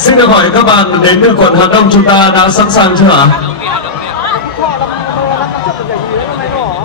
Xin được hỏi các bạn đến từ quận Hà Đông chúng ta đã sẵn sàng chưa ạ?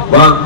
Vâng.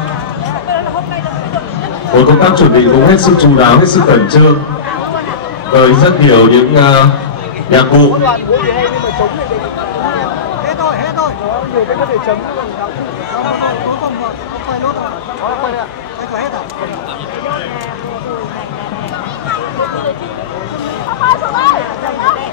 Một công tác chuẩn bị cũng hết sức chú đáo, hết sức khẩn trương với rất nhiều những uh, nhạc cụ. Hết rồi, hết rồi. Nhiều cái để chấm còn đạo cụ. Cuối cùng rồi, quay nốt rồi. Quay đây ạ. Quay có hết à? Mỗi tuần múa để hết mấy phút nhỉ?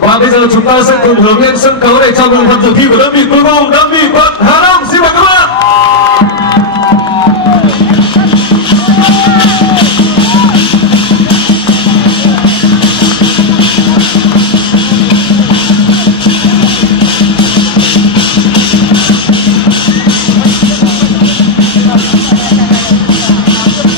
Và bây giờ chúng ta sẽ cùng hướng lên sân khấu để chào mừng phần dự thi của đơn vị cuối cùng, đơn vị quận Hà Đông. Xin mời các bạn.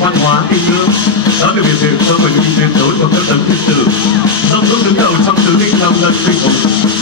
Văn hóa tín ngưỡng, đó được biểu hiện cho quyền những tuyệt đối của các tấm thiên tử. dòng cũng đứng đầu trong tứ linh long lân kinh hùng.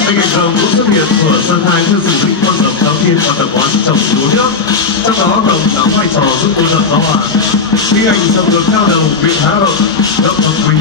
Bên cạnh rồng cũng xuất hiện của sơn hai thư sử dụng con rồng giáo thiên và tập quán trồng lúa nước. Trong đó rồng đóng vai trò giúp cô lập gió hòa. khi ảnh rồng được cao đầu vị há rộng, rộng bằng quý,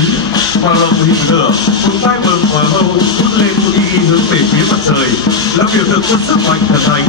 và rồng hình lửa, cùng tay mừng và hâu hút lên một y hướng về phía mặt trời, là biểu tượng cho sức mạnh thần thành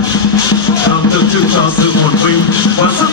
làm tượng trưng cho sự phồn vinh và sức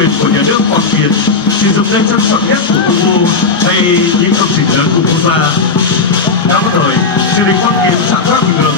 quyền của nhà nước hoặc Kiệt sử dụng danh chân trọng nhất của khu vô hay những công trình lớn của quốc gia. Đã có thời triều đình phong kiến chạm khắc bình thường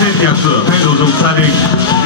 trên nhà cửa hay đồ dùng gia đình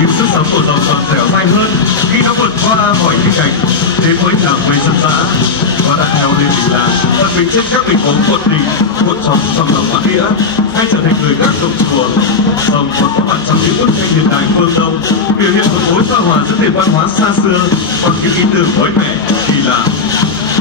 những sức sống của dòng còn dẻo dai hơn khi nó vượt qua mọi khía cạnh. Đến với đảng về dân dã, và đã theo lên đỉnh làng tận mình trên các bình ống cột đỉnh cuộn tròn trong lòng bản địa hay trở thành người gác đồng chùa. Dòng còn những bức tranh hiện đại phương đông biểu hiện một mối giao hòa giữa nền văn hóa xa xưa bằng những ý tưởng mới mẻ, kỳ lạ.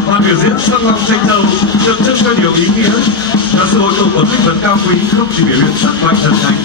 Và biểu diễn song long tranh châu tượng trưng cho điều ý nghĩa là sự hội tụ của tinh thần cao quý không chỉ biểu hiện sức mạnh thần thánh,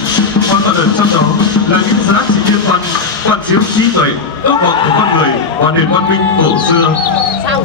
mà còn ẩn trong đó là những giá trị nhân văn phản chiếu trí tuệ, ước vọng của con người và nền văn minh cổ xưa.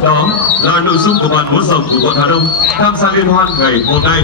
Đó là nội dung của bản múa rồng của quận Hà Đông tham gia liên hoan ngày hôm nay.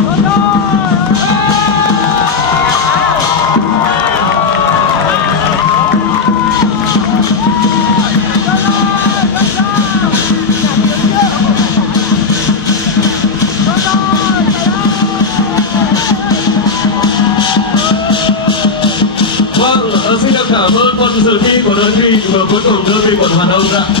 Dự thi của đơn vị vừa cuối cùng đơn vị quận Hà Đông ạ